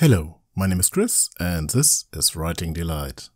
Hello, my name is Chris and this is Writing Delight.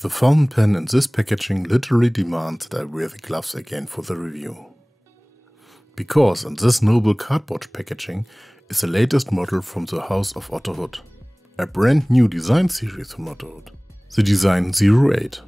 The fountain pen in this packaging literally demands that I wear the gloves again for the review. Because in this noble cardboard packaging is the latest model from the house of Otto Hutt, a brand new design series from Otto Hutt, the Design 08.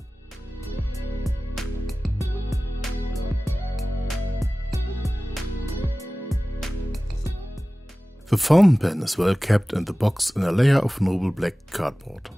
The fountain pen is well kept in the box in a layer of noble black cardboard.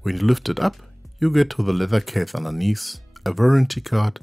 When you lift it up, you get to the leather case underneath, a warranty card,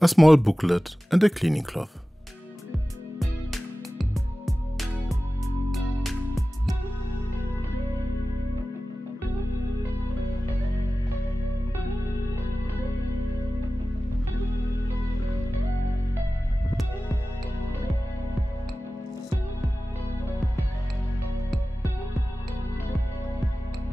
a small booklet and a cleaning cloth.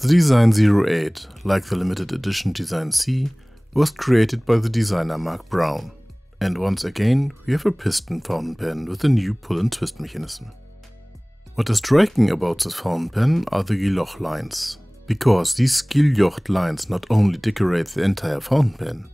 The Design 08, like the limited edition Design C, was created by the designer Mark Braun. And once again, we have a piston fountain pen with a new pull and twist mechanism. What is striking about this fountain pen are the Guilloche lines, because these Guilloche lines not only decorate the entire fountain pen,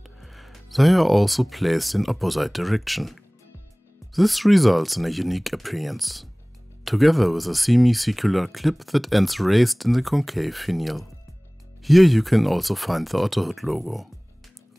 they are also placed in opposite direction. This results in a unique appearance together with a semicircular clip that ends raised in the concave finial. Here you can also find the Otto Hutt logo.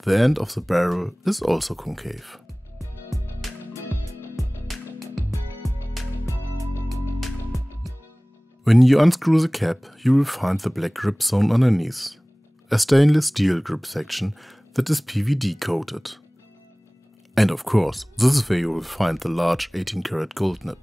The end of the barrel is also concave. When you unscrew the cap, you will find the black grip zone underneath, a stainless steel grip section that is PVD coated. And of course, this is where you will find the large 18 karat gold nib.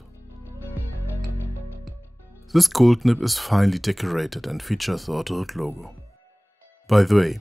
This gold nib is finely decorated and features the Otto Hutt logo. By the way,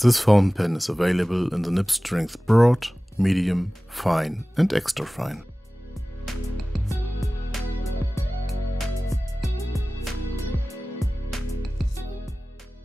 this fountain pen is available in the nib strength broad, medium, fine and extra fine.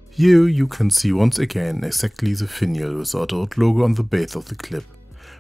Here you can see once again exactly the finial with the Otto Hutt logo on the base of the clip,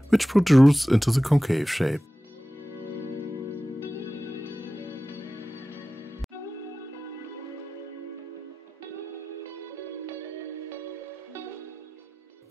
which protrudes into the concave shape.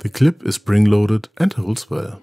The clip is spring-loaded and holds well.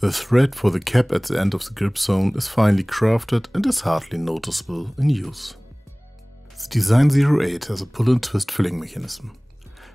The thread for the cap at the end of the grip zone is finely crafted and is hardly noticeable in use. The Design 08 has a pull and twist filling mechanism.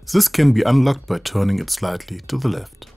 This can be unlocked by turning it slightly to the left.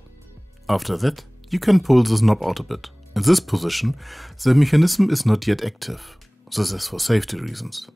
After that, you can pull this knob out a bit. In this position, the mechanism is not yet active. This is for safety reasons.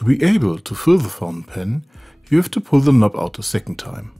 To be able to fill the fountain pen, you have to pull the knob out a second time.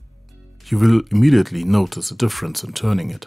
You will immediately notice a difference in turning it.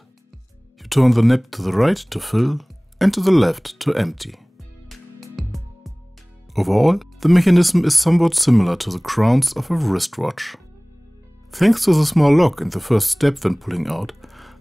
You turn the knob to the right to fill and to the left to empty. Overall, the mechanism is somewhat similar to the crowns of a wristwatch. Thanks to the small lock in the first step when pulling out,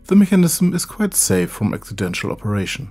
the mechanism is quite safe from accidental operation.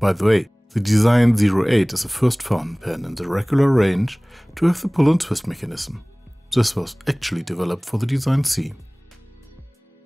By the way, the Design 08 is the first fountain pen in the regular range to have the pull and twist mechanism. This was actually developed for the Design C.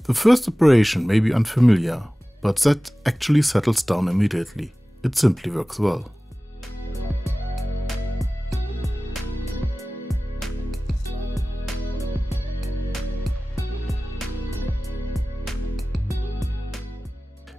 The first operation may be unfamiliar, but that actually settles down immediately. It simply works well.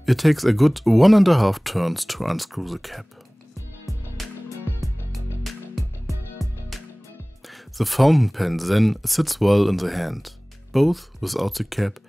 It takes a good one and a half turns to unscrew the cap. The fountain pen then sits well in the hand, both without the cap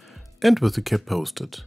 and with the cap posted.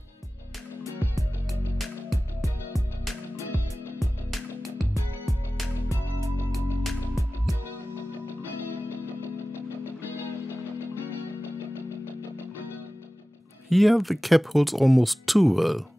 Here the cap holds almost too well.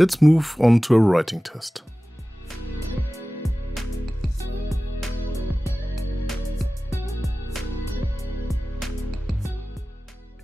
Let's move on to a writing test.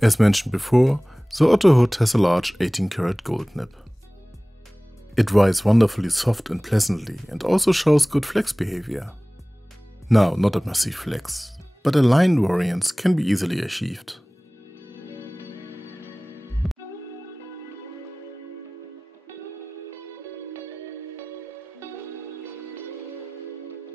As mentioned before, the Otto Hutt has a large 18 karat gold nib. It writes wonderfully soft and pleasantly and also shows good flex behavior. Now, not a massive flex, but a line variance can be easily achieved.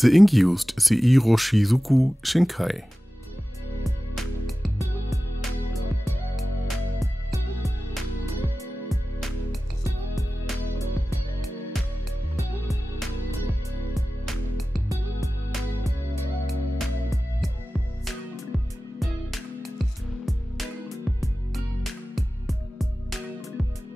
The ink used is the Iroshizuku Shinkai.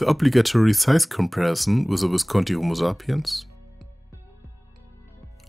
The obligatory size comparison with the Visconti Homo sapiens,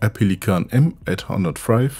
a Pelikan M805,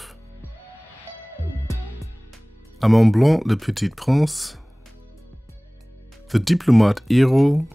a Mont Blanc Le Petit Prince, the Diplomat Aero,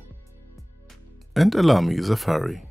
and a Lamy Safari.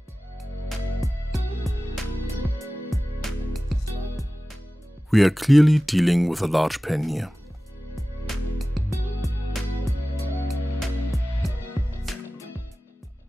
We are clearly dealing with a large pen here.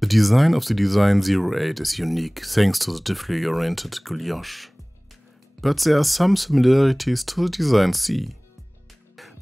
The design of the Design 08 is unique thanks to the differently oriented guilloche. But there are some similarities to the Design C.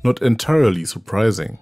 Not entirely surprising.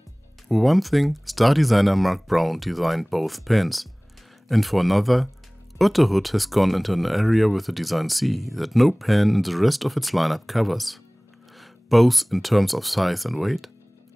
For one thing, star designer Mark Braun designed both pens, and for another, Otto Hutt has gone into an area with the Design C that no pen in the rest of its lineup covers, both in terms of size and weight,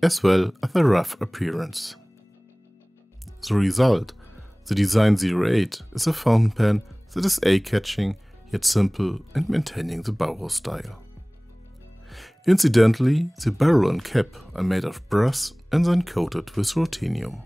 as well as a rough appearance. The result the Design 08 is a fountain pen that is eye-catching yet simple and maintaining the Bauhaus style. Incidentally, the barrel and cap are made of brass and then coated with ruthenium.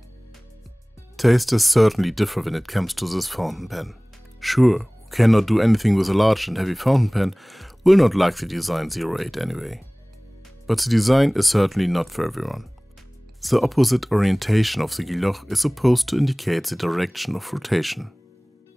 Taste is certainly different when it comes to this fountain pen. Sure, who cannot do anything with a large and heavy fountain pen will not like the Design 08 anyway. But the design is certainly not for everyone. The opposite orientation of the guilloche is supposed to indicate the direction of rotation.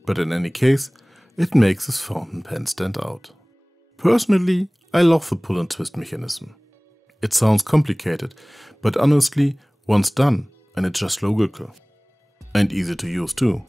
But in any case, it makes this fountain pen stand out. Personally, I love the pull and twist mechanism. It sounds complicated, but honestly, once done, and it's just logical. And easy to use too.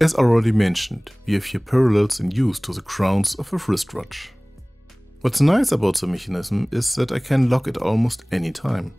As already mentioned, we have here parallels in use to the crowns of a wristwatch. What's nice about the mechanism is that I can lock it almost any time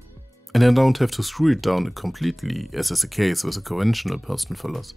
and I don't have to screw it down completely as is the case with a conventional piston fillers.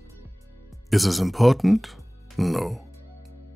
Is this important? No.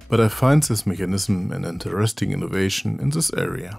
But I find this mechanism an interesting innovation in this area.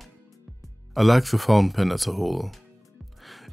I like the fountain pen as a whole.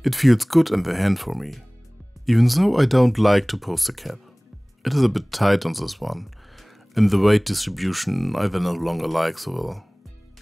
It feels good in the hand for me, even though I don't like to post the cap. It is a bit tight on this one, and the weight distribution I then no longer like so well.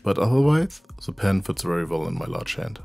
But otherwise, the pen fits very well in my large hand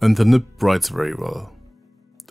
and the nib writes very well.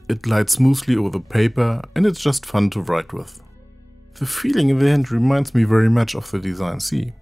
It glides smoothly over the paper and it's just fun to write with. The feeling in the hand reminds me very much of the Design C.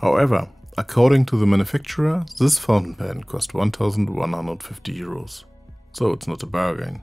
However, according to the manufacturer, this fountain pen cost 1150 euros, so it's not a bargain.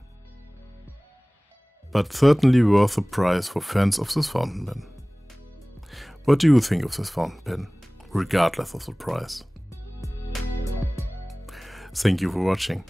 But certainly worth the price for fans of this fountain pen. What do you think of this fountain pen, regardless of the price? Thank you for watching.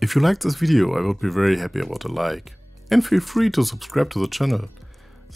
If you liked this video, I would be very happy about a like. And feel free to subscribe to the channel.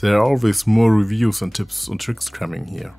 There are always more reviews and tips and tricks coming here.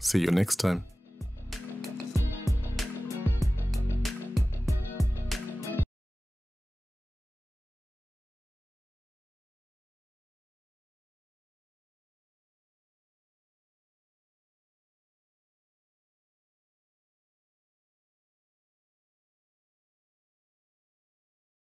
See you next time.